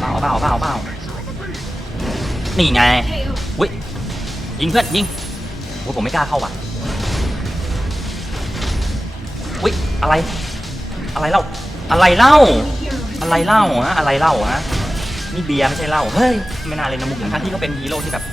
เอาเปล่าเอาเปล่าเอาเปล่านี่ไงอุ้ยยิงเพื่อนยิงโอ้ยผมไม่กล้าเข้าว่ะอุ้ยอะไร อะไรเล่า อะไรเล่า อะไรเล่าฮะอะไรเล่าฮะนี่เบียร์ไม่ใช่เหล้าเฮ้ยไม่น่าเล่นนะมุกอย่างทั้งที่ก็เป็นฮีโร่ที่แบบ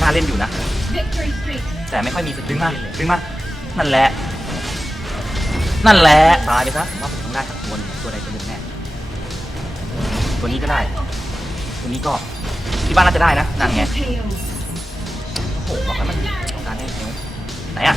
น่าเล่นอยู่นะ Victory streak. แต่ไม่ค่อยมีสกิลมากดึงมานั่นแหละ นั่นแหละตายไปซะผมว่าผมต้องได้สักตัวหนึ่งตัวใดตัวหนึ่งแน่ ตัวนี้ก็ได้ ตัวนี้ก็ที่บ้านน่าจะได้นะ นั่นไง โอ้โหบอกแล้วมันต้องการให้เฮลไหนอะ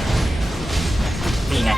นี่ไง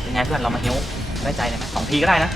เป็นไงเพื่อนเรามาเฮลได้ใจเลยไหมสองทีก็ได้นะ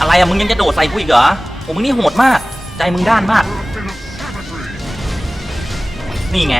อะไรอะ มึงยังจะโดดใส่กูอีกเหรอโอ้มึงนี่โหดมาก ใจมึงด้านมาก นี่ไง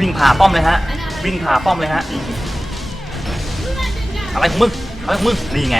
วิ่งผ่าป้อมเลยฮะ วิ่งผ่าป้อมเลยฮะ อะไรของมึง อะไรของมึง นี่ไง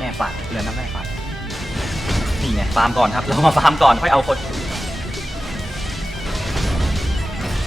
แม่ฝาดเรือน้ำแม่ฝาดนี่ไงฟาร์มก่อนครับ เรามาฟาร์มก่อนค่อยเอาคน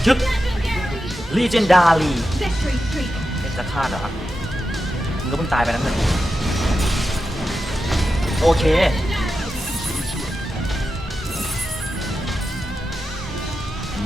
ชึบ Legendary Victory streak. เจะฆ่าเหรอครับมึงก็เพิ่งตายไปนะเพื่อนโอเค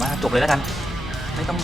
มาจบเลยแล้วกัน ไม่ต้อง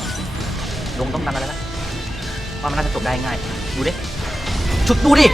ลงต้องดันอะไรแล้วว่ามันน่าจะจบได้ง่าย ดูดิ ชุดดูดิ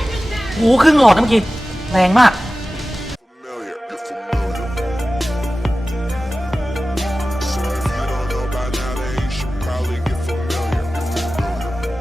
หครึ่งหลอดนะเมื่อกี้ แรงมาก familiar. You're familiar. So if you don't know by now, then you should probably get familiar. You're familiar.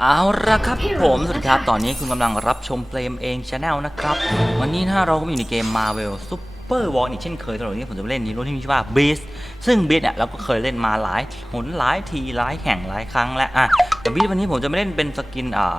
เอาละครับผมสวัสดีครับ ตอนนี้คุณกำลังรับชมเฟรมเองชาแนลนะครับ วันนี้นะเราก็มาอยู่ในเกม Marvel Super War อีกเช่นเคยตลอดนี้ผมจะมาเล่นฮีโร่ที่มีชื่อว่า Beast ซึ่ง Beast เนี่ยเราก็เคยเล่นมาหลายหนหลายทีหลายแข่งหลายครั้งแล้วอะแต่ Beast วันนี้ผมจะไมาเล่นเป็นสกินอ่า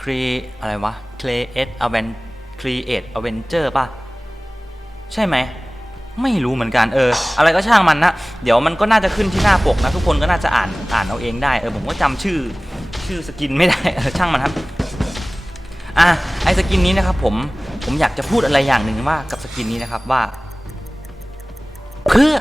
Create อะไรวะ Create Aven Create Avenger ป่ะ ใช่ไหม ไม่รู้เหมือนกันเออ อะไรก็ช่างมันนะ เดี๋ยวมันก็น่าจะขึ้นที่หน้าปกนะ ทุกคนก็น่าจะอ่านอ่านเอาเองได้ เออผมก็จำชื่อชื่อสกินไม่ได้เออช่างมันครับอะไอสกินนี้นะครับผมผมอยากจะพูดอะไรอย่างหนึ่งว่ากับสกินนี้นะครับว่า เพื่อ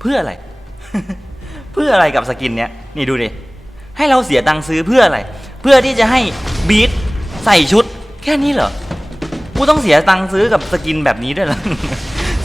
เพื่ออะไร เพื่ออะไรกับสกินเนี้ยนี่ดูดิให้เราเสียตังค์ซื้อเพื่ออะไร เพื่อที่จะให้ บีทใส่ชุดแค่นี้เหรอ กูต้องเสียตังค์ซื้อกับสกินแบบนี้ด้วยเหรอ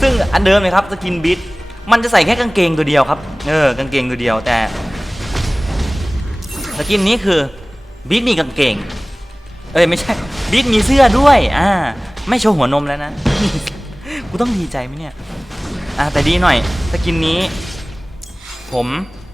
ซึ่งอันเดิมเลยครับสกินบิทมันจะใส่แค่กางเกงตัวเดียวครับ เออกางเกงตัวเดียวแต่สกินนี้คือบิทมีกางเกง เอ้ยไม่ใช่บิทมีเสื้อด้วย อ่า ไม่โชว์หัวนมแล้วนะ กูต้องดีใจไหมเนี่ย อ่าแต่ดีหน่อยสกินนี้ ผม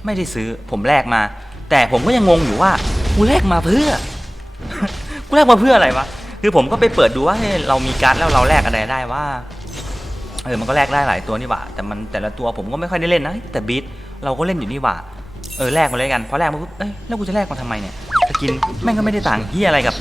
ไม่ได้ซื้อผมแลกมา แต่ผมก็ยังงงอยู่ว่ากูแลกมาเพื่อ กูแลกมาเพื่ออะไรวะ คือผมก็ไปเปิดดูว่าเรามีการ์ดแล้วเราแลกอะไรได้ว่า เออ มันก็แลกได้หลายตัวนี่หว่า แต่มันแต่ละตัวผมก็ไม่ค่อยได้เล่นนะ แต่บีทเราก็เล่นอยู่นี่หว่า เออแลกมาเลยกัน พอแลกมาปุ๊บเอ้ย แล้วกูจะแลกมาทำไมเนี่ยสกินแม่งก็ไม่ได้ต่างเฮียอะไรกับ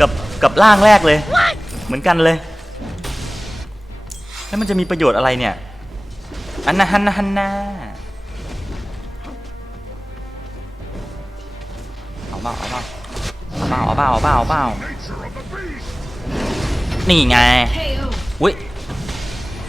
กับ กับร่างแรกเลย เหมือนกันเลย แล้วมันจะมีประโยชน์อะไรเนี่ย อันนะฮันนะฮันนะเอาเปล่าเอาเปล่า เอาเปล่าเอาเปล่าเปล่าเปล่านี่ไงอุ้ย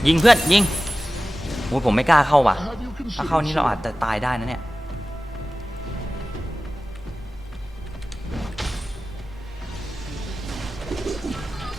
ยิงเพื่อนยิงอุ้ยผมไม่กล้าเข้าว่ะ ถ้าเข้านี้เราอาจจะตายได้นะเนี่ย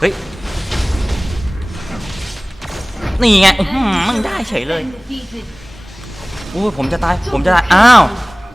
เฮ้ยนี่ไงมันได้เฉยเลยอุ้ผมจะตาย ผมจะตาย อ้าว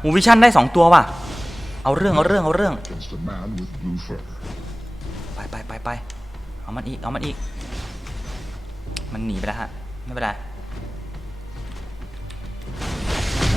มูวิชั่นได้สองตัวว่ะ เอาเรื่องเอาเรื่องเอาเรื่อง Against a man with blue fur. ไปไปไปไปเอามันอีกเอามันอีก มันหนีไปแล้วฮะไม่เป็นไร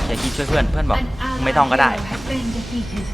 อย่าคิดช่วยเพื่อนเพื่อนบอก An ally ไม่ต้องก็ได้ hero has been defeated.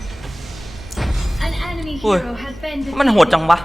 An enemy Ui, hero has been defeated. มันโหดจังวะ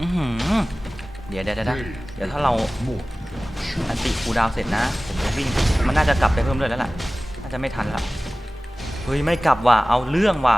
อือหือเดี๋ยวเดี๋ยวเดี๋ยวเดี๋ยวถ้าเรา More. อันติคูลดาวน์เสร็จนะ ผมจะวิ่ง มันน่าจะกลับไปเพิ่มเลยแล้วล่ะน่าจะไม่ทันละเฮ้ยไม่กลับว่ะเอาเรื่องว่ะ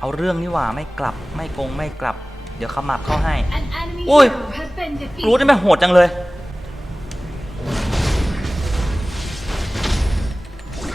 เอาเรื่องนี่ว่ะไม่กลับไม่กงไม่กลับ เดี๋ยวขมับเข้าให้ An enemy Ui, hero has been รู้ defeated. ได้ไหมโหดจังเลย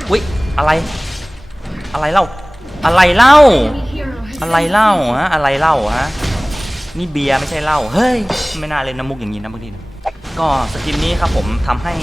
อุ๊ยอะไร อะไรเล่า อะไรเล่า Enemy hero has อะไร been เล่า defeated. ฮะอะไรเล่าฮะนี่เบียร์ไม่ใช่เหล้าเฮ้ยไม่น่าเล่นน้ำมุกอย่างนี้นะบางทีนะก็สกินนี้ครับผมทำให้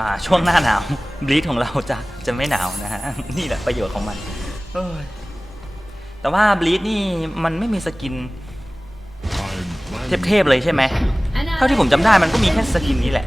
อ่าช่วงหน้าหนาว บลีดของเราจะจะไม่หนาวนะฮะ นี่แหละประโยชน์ของมันเอ้ยแต่ว่าบลีดนี่มันไม่มีสกิน I'm เทพๆเลยใช่ไหม An เท่าที่ผม ally จำได้มันก็มีแค่สกินนี้แหละ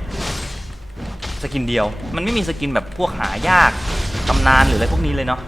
สกินเดียว มันไม่มีสกินแบบพวกหายากตำนานหรืออะไรพวกนี้เลยเนาะ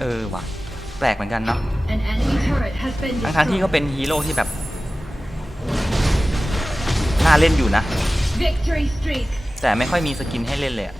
เออว่ะ แปลกเหมือนกันเนาะ An enemy turret has been ทั้งทั้งๆที่ก็ destroyed. เป็นฮีโร่ที่แบบน่าเล่นอยู่นะ Victory streak. แต่ไม่ค่อยมีสกินให้เล่นเลยอะ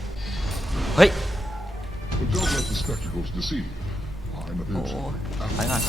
เฮ้ย But don't let the spectacles deceive. I'm a โอ้ยไปก่อน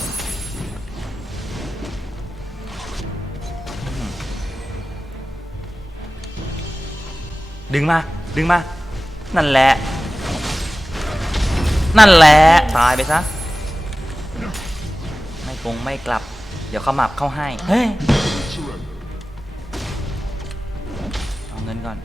อืมดึงมา ดึงมา นั่นแหละ นั่นแหละ ตายไปซะ ไม่กงไม่กลับ เดี๋ยวเขาหมับเข้าให้ เฮ้ย Surrender. เอาเงินก่อน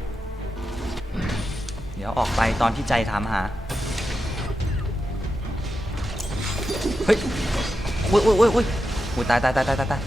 เดี๋ยวออกไปตอนที่ใจถามหา เฮ้ยอุ้ยอุ้ยอุ้ยอุ้ยอุ้ยตายตายตายตายตายตาย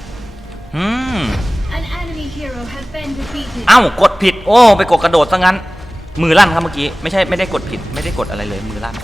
อืม An enemy hero has been defeated. เอ้ากดผิด โอ้ ไปกดกระโดดซะงั้น มือลั่นครับเมื่อกี้ ไม่ใช่ ไม่ได้กดผิด ไม่ได้กดอะไรเลย มือลั่น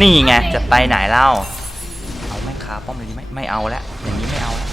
นี่ไง จะไปไหนเล่า เอาแม่งคาป้อมเลยดีไหมไม่เอาแล้ว อย่างนี้ไม่เอาแล้ว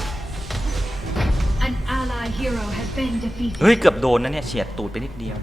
An ally hero has been defeated. เฮ้ย เกือบโดนนะเนี่ย เฉียดตูดไปนิดเดียว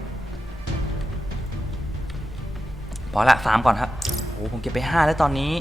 พอละสามก่อนครับโอ้ผมเก็บไปห้าแล้วตอนนี้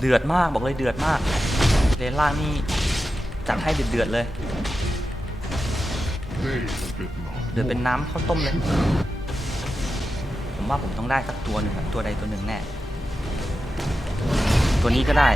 เดือดมากบอกเลยเดือดมากเลนล่างนี่จัดให้เดือดเดือดๆเลย เดือดเป็นน้ำข้าวต้มเลย ผมว่าผมต้องได้สักตัวหนึ่งครับตัวใดตัวหนึ่งแน่ ตัวนี้ก็ได้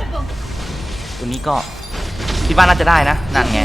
ตัวนี้ก็คิดว่าน่าจะได้นะนั่นไง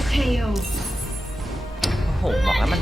โอ้โหบอกแล้วมัน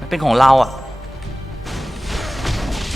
มันเป็นของเราอะ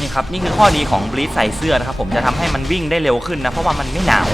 นี่ครับนี่คือข้อดีของบลีดใส่เสื้อนะครับผมจะทำให้มันวิ่งได้เร็วขึ้นนะเพราะว่ามันไม่หนาว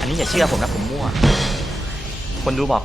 อันนี้อย่าเชื่อผมนะผมมั่ว คนดูบอก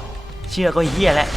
เชื่อก็เหี้ยแล้ว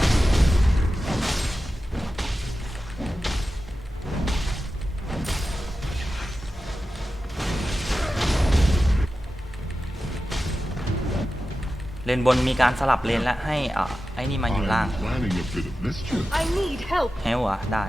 เลนบนมีการสลับเลนและให้อ่าไอ้นี่มาอยู่ล่าง I'm planning a bit of mischief. I need help. เฮลอะได้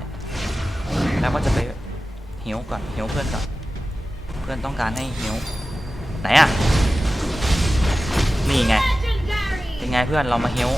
แล้วก็จะไปเฮลก่อนเฮลเพื่อนก่อน เพื่อนต้องการให้เฮลไหนอะนี่ไง Legendary. เป็นไงเพื่อนเรามาเฮล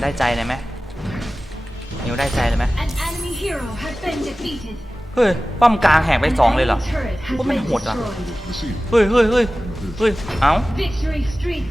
ได้ใจเลยไหมเฮลได้ใจเลยไหม An enemy hero has been defeated. เฮ้ยป้อมกลางแหกไป An สองเลยเหรอ enemy turret has ว่ามัน been โหดอะ destroyed. Deceive. เฮ้ยเฮ้ยเฮ้ยเฮ้ยเอ้า Victory streak.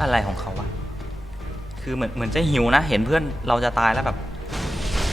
อะไรของเขาวะคือเหมือนเหมือนจะหิวนะ เห็นเพื่อนเราจะตายแล้วแบบจะ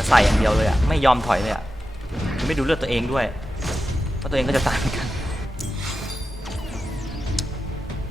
ใส่อย่างเดียวเลยอะไม่ยอมถอยเลยอะไม่ดูเลือดตัวเองด้วย เพราะตัวเองก็จะตายเหมือนกัน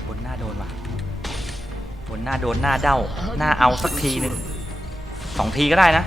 บนหน้าโดนว่ะบนหน้าโดนหน้าเด้าหน้าเอาสักทีหนึ่งสองทีก็ได้นะ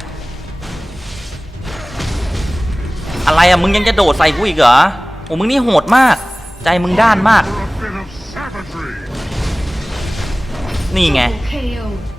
อะไรอะมึงยังจะโดดใส่กูอีกเหรอโอ้มึงนี่โหดมาก ใจมึงด้านมาก For a bit of savagery. นี่ไง Double KO. ข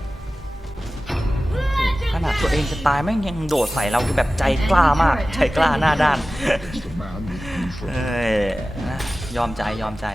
นาดตัวเองจะตายแม่งยังโดดใส่เราคือแบบใจกล้ามาก ใจกล้าหน้าด้าน It's the man with blue เอ shoulders. อนะยอมใจยอมใจ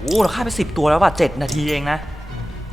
โอ้เราฆ่าไปสิบตัวแล้วว่ะเจ็ดนาทีเองนะ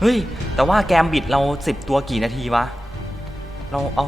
เฮ้ย แต่ว่าแกมบิดเราสิบตัวกี่นาทีวะ เราเอา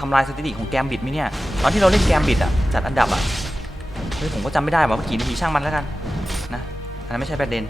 ทำลายสถิติของแกมบิดไหมเนี่ย ตอนที่เราเล่นแกมบิดอะจัดอันดับอะเฮ้ยผมก็จำไม่ได้ว่ากี่นาทีช่างมันแล้วกันนะอันนั้นไม่ใช่ประเด็น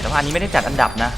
แต่ว่าอันนี้ไม่ได้จัดอันดับนะ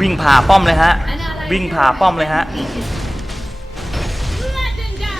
วิ่งผ่าป้อมเลยฮะ วิ่งผ่าป้อมเลยฮะ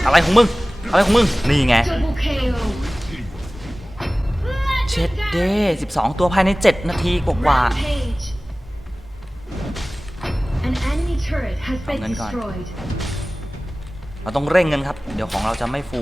อะไรของมึง อะไรของมึง นี่ไง เช็ดเด้12ตัวภายใน7นาทีกว่าเอาเงินก่อน เราต้องเร่งเงินครับ เดี๋ยวของเราจะไม่ฟู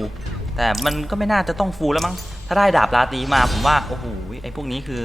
แต่มันก็ไม่น่าจะต้องฟูแล้วมั้ง ถ้าได้ดาบลาตีมาผมว่า โอ้โห ไอ้พวกนี้คือ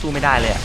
สู้ไม่ได้เลยอะ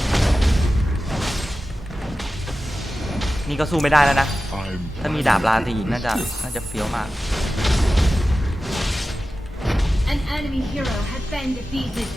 นี่ก็สู้ไม่ได้แล้วนะ I'm ถ้ามีดาบลาตีอีกน่าจะน่าจะเฟี้ยวมาก An enemy hero has been defeated.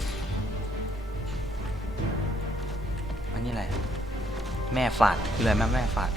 อันนี้อะไร แม่ฝาดคืออะไรแม่แม่ฝาด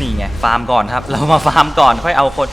นี่ไงฟาร์มก่อนครับ เรามาฟาร์มก่อนค่อยเอาคน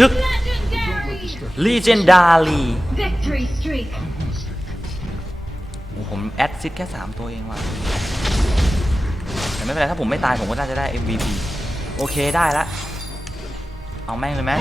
ชึก Legendary. Legendary Victory streak. โอ้ผมแอดซิดแค่ 3 ตัวเองว่ะแต่ไม่เป็นไร ถ้าผมไม่ตาย ผมก็น่าจะได้ MVP โอเคได้ละ เอาแม่งเลยไหม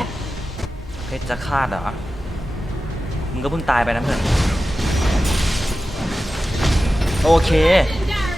เพชรจะคาดเหรอ มึงก็เพิ่งตายไปนะเพื่อน โอเค Legendary.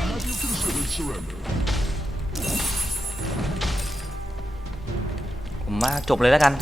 ผมว่าจบเลยแล้วกัน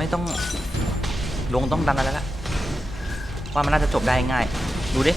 ไม่ต้องลงต้องดันอะไรแล้วว่ามันน่าจะจบได้ง่าย ดูดิ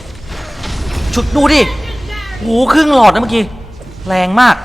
ชุดดูดิ Legendary. โอ้โหครึ่งหลอดนะเมื่อกี้ แรงมาก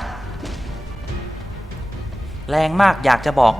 แรงมากอยากจะบอก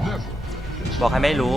บอกให้ไม่รู้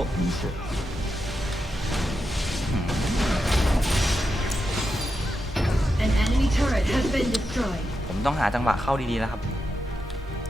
An enemy turret has been destroyed. ผมต้องหาจังหวะเข้าดีๆแล้วครับ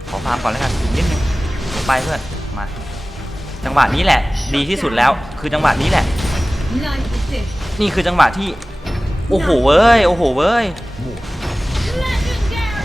ขอฟาร์มก่อนแล้วกันอีกนิดนึงลงไปเพื่อน มา จังหวะนี้แหละ ดีที่สุดแล้ว คือจังหวะนี้แหละ นี่คือจังหวะที่ โอ้โหเว้ย โอ้โหเว้ย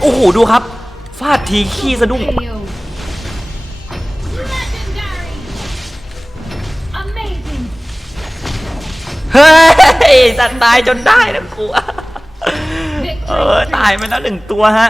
โอ้โห ดูครับ ฟาดทีขี้สะดุ้ง เฮ้ย สัตว์ตายจนได้นะกูเออ ตายไปแล้วหนึ่งตัวฮะ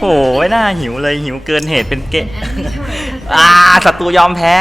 โอ้ยน่าหิวเลยหิวเกินเหตุเป็นเกะ An enemy turret has อ่า been ศัตรูยอมแพ้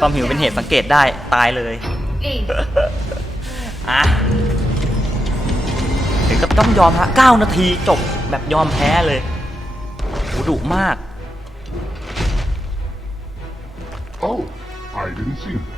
ความหิวเป็นเหตุสังเกตได้ตายเลย Ace. อะเดี๋ยวก็ต้องยอมฮะ9นาทีจบแบบยอมแพ้เลยโหดุมาก Oh, I didn't see that.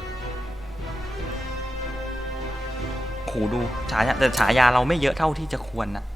โหดูฉายาแต่ฉายาเราไม่เยอะเท่าที่จะควรนะเนาะ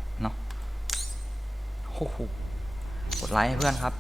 โอ้โหกดไลค์ให้เพื่อนครับ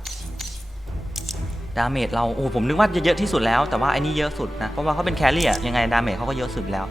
ดาเมจเราโอ้ผมนึกว่าจะเยอะที่สุดแล้วแต่ว่าไอ้นี่เยอะสุดนะเพราะว่าเขาเป็นแครี่อะยังไงดาเมจเขาก็เยอะสุดแล้ว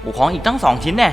โอ้ของอีกตั้งสองชิ้นเนี่ย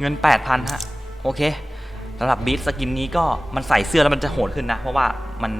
เงิน 8,000 ฮะ โอเคสำหรับบีทสกินนี้ก็มันใส่เสื้อแล้วมันจะโหดขึ้นนะ เพราะว่ามัน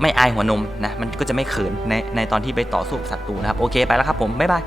ไม่อายหัวนมนะ มันก็จะไม่เขินในในตอนที่ไปต่อสู้กับศัตรูนะครับ โอเคไปแล้วครับผม บ๊ายบาย